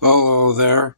Hello there.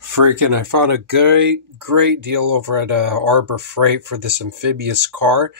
Freaking, I found a great, great deal over at uh, Harbor Freight for this amphibious car.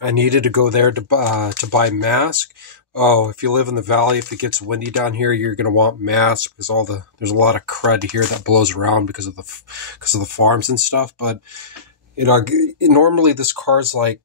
I needed to go there to, uh, to buy mask. Oh, if you live in the valley, if it gets windy down here, you're gonna want masks because all the there's a lot of crud here that blows around because of the because of the farms and stuff. But you know, normally this car's like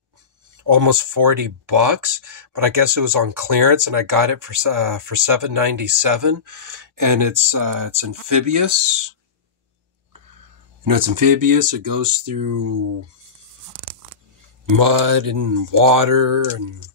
almost 40 bucks, but I guess it was on clearance and I got it for uh, for 797 and it's uh, it's amphibious. You know, it's amphibious. It goes through mud and water and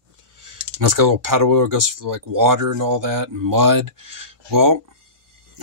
it's got a little paddle wheel. It goes through like water and all that and mud. Well,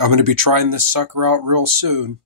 I'm going to be trying this sucker out real soon.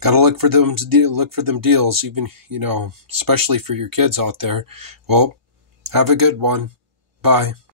Got to look for them to deal, look for them deals, even you know, especially for your kids out there. Well, have a good one. Bye.